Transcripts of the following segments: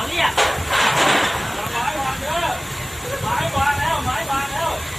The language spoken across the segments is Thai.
าวเนี่ย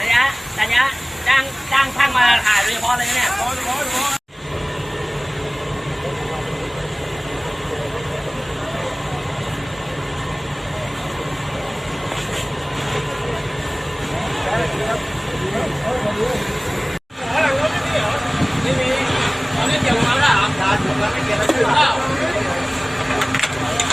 ระยะระยะจ้างจ้างช่างมาถ่ายโดยเฉพาะเลยนะเนี่ย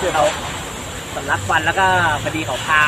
คือเขาสำลักฟันแล้วก็พอดีเขาพา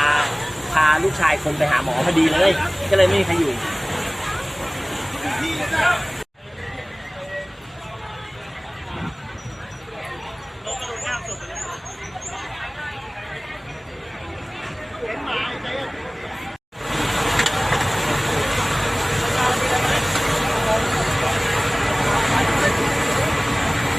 พาลูกชายคนไปหาหมอพอดีเลย ก็เลยไม่มีใครอยู่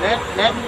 เล็ดเล็ด ไ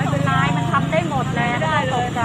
ม่เป็นไรมันทำได้หมดแหล้วได้ตกใจ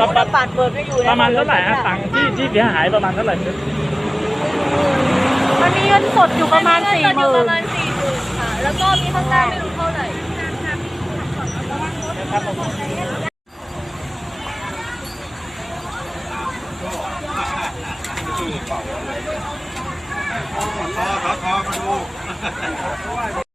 ประมาณปัดเปิดไม่อยู่ประมาณเท่าไหร่ฮะตังค์ที่ที่เสียหายประมาณเท่าไหร่มันมีเงินสดอยู่ประมาณสี่หมื่ปนระมาณสี่หมื่นค่ะ แล้วก็มีข้างหน้าไม่รู้เท่าไหร่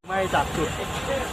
ไหม้จากจุด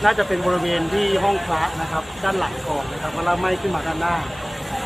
น่าจะเป็นบริเวณที่ห้องพระนะครับ ด้านหลังก่อนนะครับแล้วไหม้ขึ้นมาด้านหน้า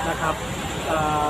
นะครับ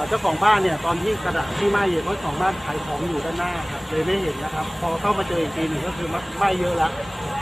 เจ้าของบ้านเนี่ยตอนที่กระดาษที่ไหม้เพราะเจ้าของบ้านขายของอยู่ด้านหน้าครับเลยไม่เห็นนะครับ พอเข้ามาเจออีกทีหนึ่งก็คือไหม้เยอะแล้ว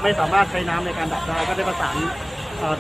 ไม่สามารถใช้น้ำในการดับได้ก็ได้ประสาน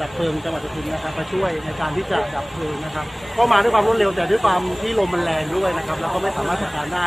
ดับเพลิงจังหวัดสุพรรณนะครับมาช่วยในการที่จะดับเพลิงนะครับ ก็มาด้วยความรวดเร็วแต่ด้วยความที่ลมมันแรงด้วยนะครับ แล้วก็ไม่สามารถจัดการได้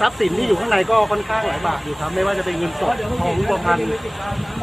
ทรัพย์สินที่อยู่ข้างในก็ค่อนข้างหลายบาทอยู่ครับไม่ว่าจะเป็นเงินสดทองรูปพรรณ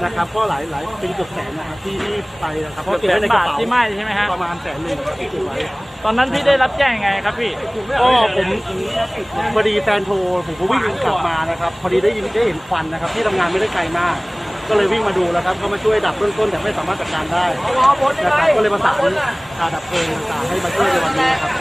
นะครับ ก็หลายหลายเป็นเกือบแสนนะครับที่ที่ไปนะครับเพราะเก็บไว้ในกระเป๋าที่ไหม้ใช่ไหมฮะประมาณแสนหนึ่งที่เก็บไว้ตอนนั้นพี่ได้รับแจ้งยังไงครับพี่ก็ผมพอดีแฟนโทรผมก็วิ่งกลับมานะครับ พอดีได้ยินได้เห็นควันนะครับ ที่ทำงานไม่ได้ไกลมาก ก็เลยวิ่งมาดูแล้วครับก็มาช่วยดับเบื้องต้นแต่ไม่สามารถจัดการได้นะครับก็เลยประสานกาดับเพลิงต่างๆให้มาช่วยในวันนี้ครับ